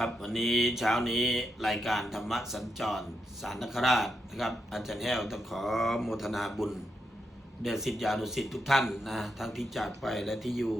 ครับวันนี้เช้านี้รายการธรรมะสัญจรสารนคราชนะครับ อาจารย์แห้วต้องขอโมทนาบุญเดชสิทธิานุสิทธิ์ทุกท่านนะทั้งที่จากไปและที่อยู่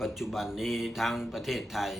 ปัจจุบันนี้ทั้งประเทศไทย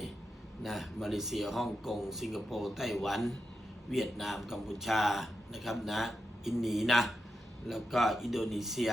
นะมาเลเซียฮ่องกง สิงคโปร์ไต้หวัน เวียดนามกัมพูชานะครับนะอินเนีนะ แล้วก็อินโดนีเซีย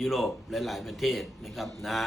ยุโรปหลาย ๆ ประเทศนะครับนะ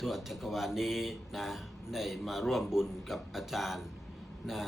ทั่วจักรวาลนี้นะ ได้มาร่วมบุญกับอาจารย์นะ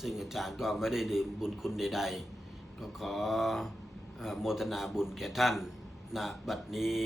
ซึ่งอาจารย์ก็ไม่ได้ดื่มบุญคุณใด ๆ ก็ขออโมทนาบุญแก่ท่านนะบัดนี้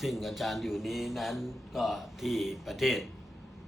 ซึ่งอาจารย์อยู่นี้นั้นก็ที่ประเทศ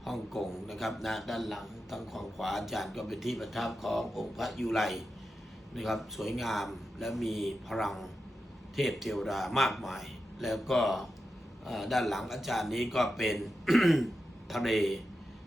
ฮ่องกงนะครับนะด้านหลังทางของขวาอาจารย์ก็เป็นที่ประทับขององค์พระยุไลนะครับสวยงามและมีพลังเทพเทวดามากมาย แล้วก็ด้านหลังอาจารย์นี้ก็เป็น ทะเล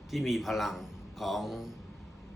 ที่มีพลังของ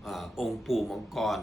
อองค์ปู่มังกร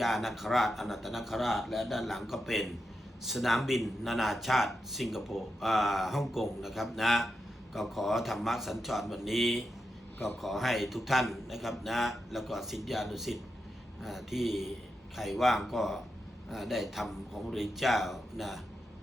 ยานาคราชอนันตนาคราช และด้านหลังก็เป็นสนามบินนานาชาติ สิงคโปร์ฮ่องกงนะครับนะก็ขอธรรมะสัญจรวันนี้ ก็ขอให้ทุกท่านนะครับนะแล้วก็สิทธิานุสิทธิ์ที่ใครว่างก็ได้ทำของพระเจ้านะ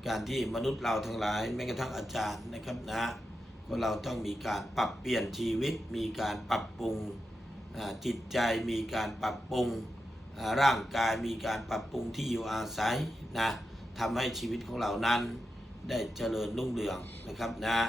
การที่มนุษย์เราทั้งหลายแม้กระทั่งอาจารย์นะครับนะ ก็เราต้องมีการปรับเปลี่ยนชีวิต มีการปรับปรุงจิตใจมีการปรับปรุงร่างกายมีการปรับปรุงที่อยู่อาศัยนะทำให้ชีวิตของเรานั้นได้เจริญรุ่งเรืองนะครับนะ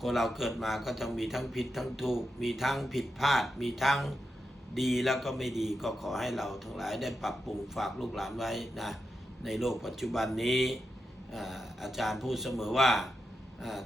คนเราเกิดมาก็ต้องมีทั้งผิดทั้งถูก มีทั้งผิดพลาด มีทั้งดีแล้วก็ไม่ดีก็ขอให้เราทั้งหลายได้ปรับปรุงฝากลูกหลานไว้นะในโลกปัจจุบันนี้อาจารย์พูดเสมอว่า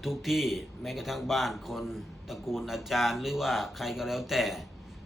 ทุกที่แม้กระทั่งบ้านคนตระกูลอาจารย์ หรือว่าใครก็แล้วแต่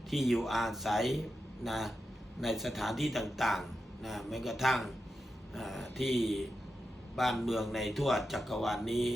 ที่อยู่อาศัยนะในสถานที่ต่างๆนะแม้กระทั่งที่บ้านเมืองในทั่วจักรวาลนนี้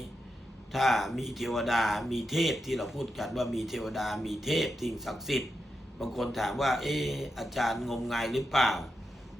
ถ้ามีเทวดามีเทพที่เราพูดกันว่ามีเทวดามีเทพสิ่งศักดิ์สิทธิ์บางคนถามว่าเอออาจารย์งมงายหรือเปล่า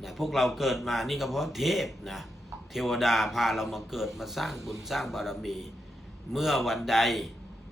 นี่ยพวกเราเกิดมานี่ก็เพราะเทพนะเทวดาพาเรามาเกิดมาสร้างบุญสร้างบารมี เมื่อวันใด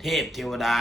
เทพเทวดา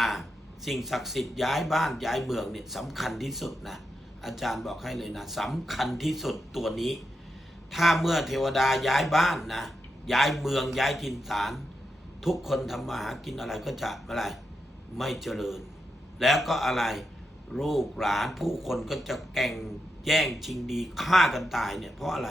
สิ่งศักดิ์สิทธิ์ย้ายบ้านย้ายเมืองเนี่ยสำคัญที่สุดนะอาจารย์บอกให้เลยนะสำคัญที่สุดตัวนี้ ถ้าเมื่อเทวดาย้ายบ้านนะย้ายเมืองย้ายถิ่นฐาน ทุกคนทำมาหากินอะไรก็จะอะไร ไม่เจริญ แล้วก็อะไรลูกหลานผู้คนก็จะแก่งแย่งชิงดีฆ่ากันตายเนี่ยเพราะอะไร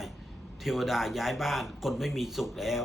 เทวดาย้ายบ้านคนไม่มีสุขแล้ว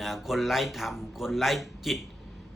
นะคนไร้ธรรม คนไร้จิต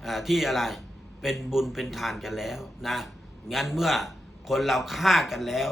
อ่าที่อะไรเป็นบุญเป็นทานกันแล้วนะงั้นเมื่อคนเราฆ่ากันแล้ว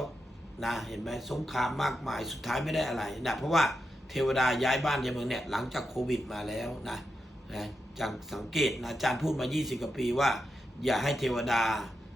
นะเห็นไหมสงครามมากมายสุดท้ายไม่ได้อะไรนะเพราะว่าเทวดาย้ายบ้านย้ายเมืองเนี่ยหลังจากโควิดมาแล้วนะนะจังสังเกตนะอาจารย์พูดมา 20 กว่าปีว่า อย่าให้เทวดา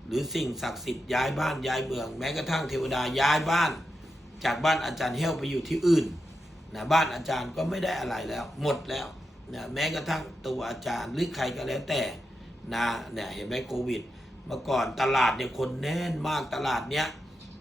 หรือสิ่งศักดิ์สิทธิ์ย้ายบ้านย้ายเมือง แม้กระทั่งเทวดาย้ายบ้าน จากบ้านอาจารย์เฮลไปอยู่ที่อื่นนะบ้านอาจารย์ก็ไม่ได้อะไรแล้ว หมดแล้ว นะแม้กระทั่งตัวอาจารย์หรือใครก็แล้วแต่นะเนี่ยเห็นไหมโควิด เมื่อก่อนตลาดเนี่ยคนแน่นมากตลาดเนี้ย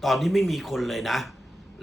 ตอนนี้ไม่มีคนเลยนะ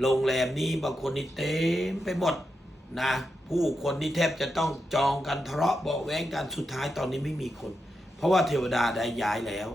โรงแรมนี้บางคนนี่เต็มไปหมดนะผู้คนนี่แทบจะต้องจองกันทะเลาะเบาแวงกันสุดท้ายตอนนี้ไม่มีคน เพราะว่าเทวดาได้ย้ายแล้ว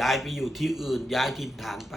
ย้ายไปอยู่ที่อื่นย้ายถิ่นฐานไป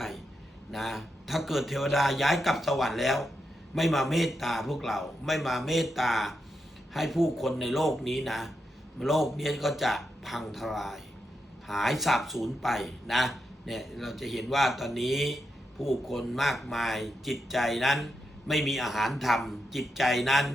นะถ้าเกิดเทวดาย้ายกลับสวรรค์แล้ว ไม่มาเมตตาพวกเราไม่มาเมตตา ให้ผู้คนในโลกนี้นะ โลกนี้ก็จะพังทลาย หายสาบสูญไปนะเนี่ยเราจะเห็นว่าตอนนี้ผู้คนมากมายจิตใจนั้น ไม่มีอาหารทำจิตใจนั้น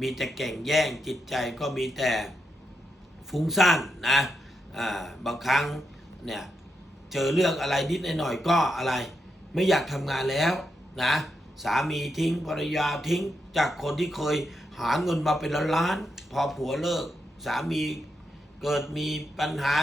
มีแต่แก่งแย่งจิตใจก็มีแต่ฟุ้งซ่านนะบางครั้งเนี่ยเจอเรื่องอะไรนิดหน่อยก็อะไร ไม่อยากทำงานแล้วนะสามีทิ้งภรรยาทิ้งจากคนที่เคย หาเงินมาเป็นล้านๆพอผัวเลิก สามีเกิดมีปัญหา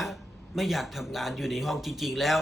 ไม่อยากทำงานอยู่ในห้องจริง ๆ แล้ว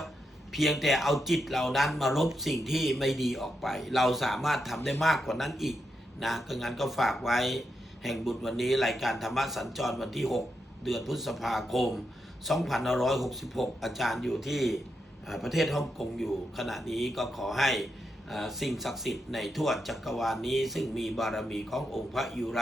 เพียงแต่เอาจิตเหล่านั้นมาลบสิ่งที่ไม่ดีออกไป เราสามารถทำได้มากกว่านั้นอีกนะก็งั้นก็ฝากไว้แห่งบุญวันนี้รายการธรรมะสัญจรวันที่ 6 เดือนพฤษภาคม 2566 อาจารย์อยู่ที่ประเทศฮ่องกงอยู่ขณะนี้ก็ขอให้ สิ่งศักดิ์สิทธิ์ในทั่วจักรวาลนี้ ซึ่งมีบารมีขององค์พระยุไร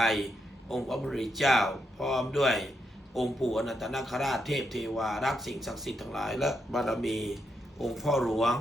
องค์พระบริเจ้า พร้อมด้วยองค์ปู่อนันตนาคราชเทพเทวารักสิ่งศักดิ์สิทธิ์ทั้งหลายและบารมี องค์พ่อหลวง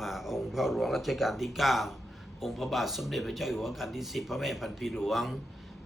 อองค์พระหลวงรัชกาลที่ 9 องค์พระบาทสมเด็จพระเจ้าอยู่หัวรัชกาลที่ 10 พระแม่พันปีหลวง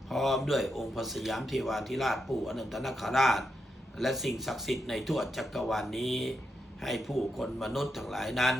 พร้อมด้วยองค์พระสยามเทวาธิราชปู่อนันตนาคราช และสิ่งศักดิ์สิทธิ์ในทั่วจักรวาลนี้ ให้ผู้คนมนุษย์ทั้งหลายนั้น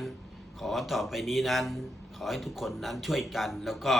ขอต่อไปนี้นั้น ขอให้ทุกคนนั้นช่วยกัน แล้วก็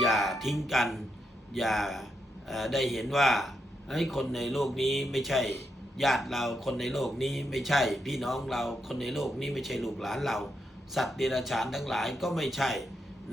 อย่าทิ้งกัน อย่าได้เห็นว่าเฮ้คนในโลกนี้ไม่ใช่ญาติเราคนในโลกนี้ไม่ใช่พี่น้องเราคนในโลกนี้ไม่ใช่ลูกหลานเรา สัตว์เดรัจฉานทั้งหลายก็ไม่ใช่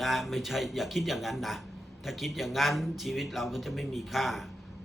นะไม่ใช่อย่าคิดอย่างนั้นนะถ้าคิดอย่างนั้นชีวิตเราก็จะไม่มีค่า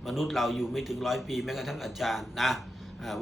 มนุษย์เราอยู่ไม่ถึงร้อยปีแม้กระทั่งอาจารย์นะ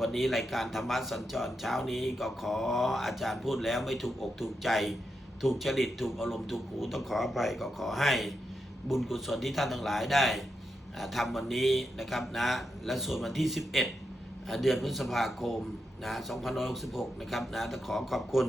วันนี้รายการธรรมะสัญจรเช้านี้ก็ขออาจารย์พูดแล้วไม่ถูกอกถูกใจ ถูกจริตถูกอารมณ์ถูกหูต้องขออภัยก็ขอให้บุญกุศลที่ท่านทั้งหลายได้อ่าทำวันนี้นะครับนะและส่วนวันที่ 11อ่าเดือนพฤษภาคมนะ2566 นะครับนะต้องขอขอบคุณ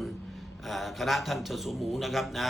คณะท่านเจ้าสูหมูนะครับนะ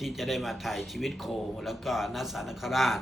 ที่จะได้มาถ่ายชีวิตโค แล้วก็นาสานคราช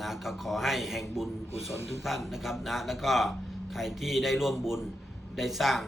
นะก็ขอให้แห่งบุญกุศลทุกท่านนะครับนะแล้วก็ ใครที่ได้ร่วมบุญได้สร้าง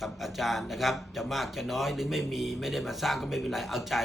กับอาจารย์นะครับ จะมากจะน้อยหรือไม่มีไม่ได้มาสร้างก็ไม่เป็นไรเอาใจ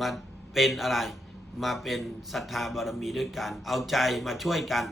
มาเป็นอะไร มาเป็นศรัทธาบารมีด้วยกัน เอาใจมาช่วยกัน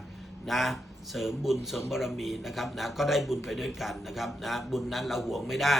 นะเสริมบุญเสริมบารมีนะครับนะก็ได้บุญไปด้วยกันนะครับนะบุญนั้นเราหวงไม่ได้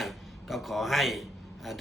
ก็ขอให้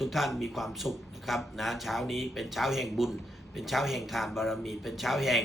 ทุกท่านมีความสุขนะครับนะเช้านี้เป็นเช้าแห่งบุญ เป็นเช้าแห่งทานบารมี เป็นเช้าแห่ง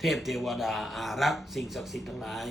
เทพเทวดาอารักษ์สิ่งศักดิ์สิทธิ์ทั้งหลาย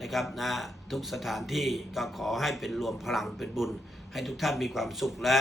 นะครับนะทุกสถานที่ก็ขอให้เป็นรวมพลังเป็นบุญ ให้ทุกท่านมีความสุขและ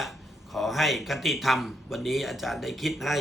ขอให้คติธรรม วันนี้อาจารย์ได้คิดให้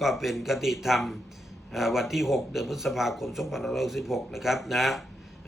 ก็เป็นคติธรรมวันที่ 6 เดือนพฤษภาคม2516นะครับนะ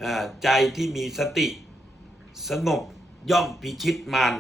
เอ่อใจที่มีสติสงบย่อมพิชิตมาร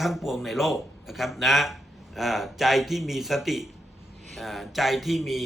ทั้งปวงในโลกนะครับนะใจที่มีสติใจที่มี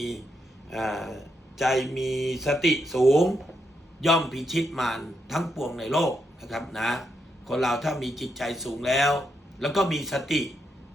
ใจมีสติสูง ย่อมพิชิตมารทั้งปวงในโลกนะครับนะ คนเราถ้ามีจิตใจสูงแล้ว แล้วก็มีสติ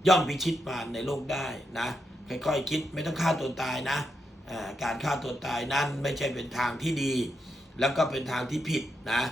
ย่อมพิชิตมารในโลกได้นะค่อยๆคิดไม่ต้องฆ่าตัวตายนะการฆ่าตัวตายนั้นไม่ใช่เป็นทางที่ดี แล้วก็เป็นทางที่ผิดนะ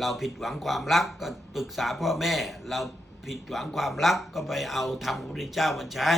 เราผิดหวังความรักก็ปรึกษาพ่อแม่ เราผิดหวังความรักก็ไปเอาธรรมของพระพุทธเจ้ามาใช้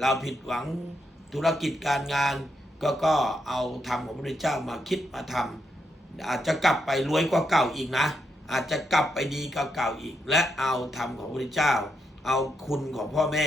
เราผิดหวังธุรกิจการงานก็ก็เอาธรรมของพระพุทธเจ้ามาคิดมาทำ อาจจะกลับไปรวยกว่าเก่าอีกนะ อาจจะกลับไปดีกว่าเก่าอีก และเอาธรรมของพระเจ้า เอาคุณของพ่อแม่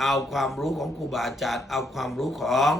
เอาความรู้ของครูบาอาจารย์เอาความรู้ของ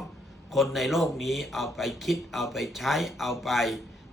คนในโลกนี้เอาไปคิดเอาไปใช้เอาไป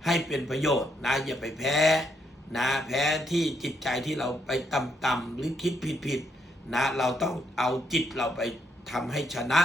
ให้เป็นประโยชน์นะอย่าไปแพ้นะแพ้ที่จิตใจที่เราไปต่ำๆหรือคิดผิดๆนะเราต้องเอาจิตเราไปทำให้ชนะ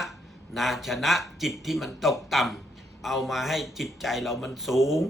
นะชนะจิตที่มันตกต่ำเอามาให้จิตใจเรามันสูง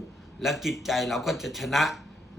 แล้วจิตใจเราก็จะชนะ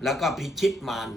แล้วก็พิชิตมาร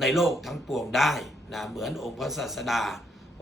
ในโลกทั้งปวงได้นะเหมือนองค์พระศาสดา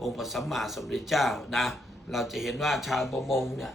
องค์พระสัมมาสัมพุทธเจ้านะเราจะเห็นว่าชาวประมงเนี่ย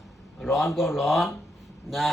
ร้อนก็ร้อนนะ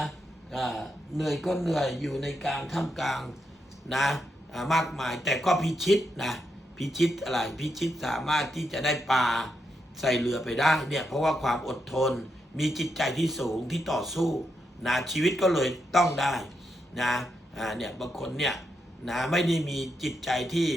เหนื่อยก็เหนื่อยอยู่ในกลางท่ามกลางนะมากมายแต่ก็พิชิตนะพิชิตอะไรพิชิตสามารถที่จะได้ปลาใส่เรือไปได้เนี่ยเพราะว่าความอดทนมีจิตใจที่สูงที่ต่อสู้นะชีวิตก็เลยต้องได้ นะอ่าเนี่ยบางคนเนี่ยนะไม่ได้มีจิตใจที่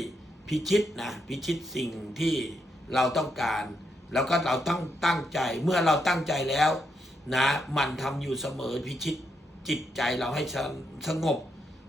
พิชิตนะพิชิตสิ่งที่เราต้องการ แล้วก็เราต้องตั้งใจเมื่อเราตั้งใจแล้วนะมันทำอยู่เสมอพิชิตจิตใจเราให้สงบ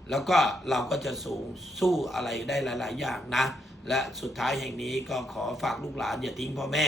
แล้วก็เราก็จะสูงสู้อะไรได้หลาย ๆ อย่างนะ และสุดท้ายแห่งนี้ก็ขอฝากลูกหลานอย่าทิ้งพ่อแม่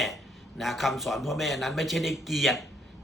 นะคำสอนพ่อแม่นั้นไม่ใช่ได้เกลียด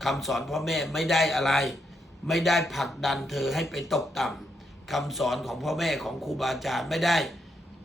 คำสอนพ่อแม่ไม่ได้อะไร ไม่ได้ผลักดันเธอให้ไปตกต่ำคำสอนของพ่อแม่ของครูบาอาจารย์ไม่ได้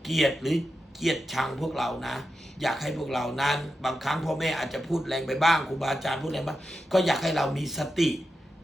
เกลียดหรือเกลียดชังพวกเรานะ อยากให้พวกเรานั้นบางครั้งพ่อแม่อาจจะพูดแรงไปบ้างครูบาอาจารย์พูดแรงบ้างก็อยากให้เรามีสติ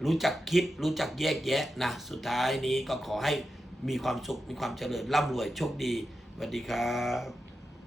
รู้จักคิด รู้จักแยกแยะนะสุดท้ายนี้ก็ขอให้มีความสุขมีความเจริญร่ำรวยโชคดีสวัสดีครับ